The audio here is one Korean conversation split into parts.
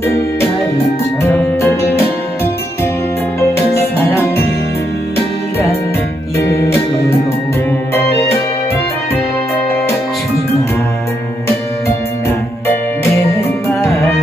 작은 사랑이란 이름으로 충만한 내 마음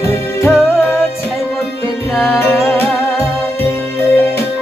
어디부터 잘못됐나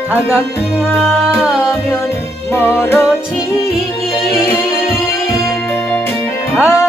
다가가면 멀어지니 하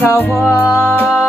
상사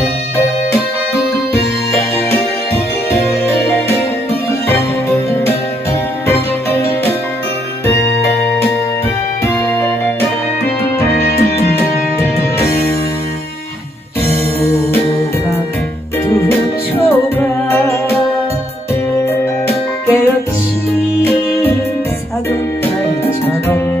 깨어친 작은 달처럼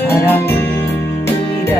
사랑이란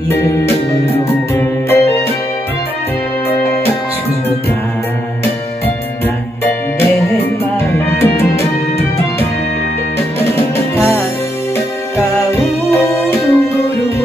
이름으로 조각난 내 마음 가까운 구름은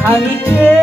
강이 되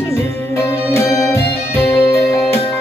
멀어지는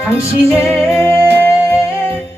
당신의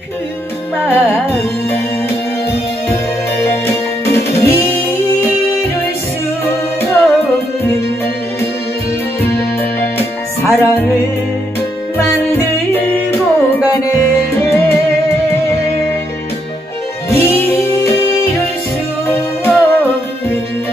그 마음 이룰 수 없는 사랑을 만들고 가네. 이룰 수 없는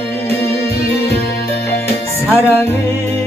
사랑을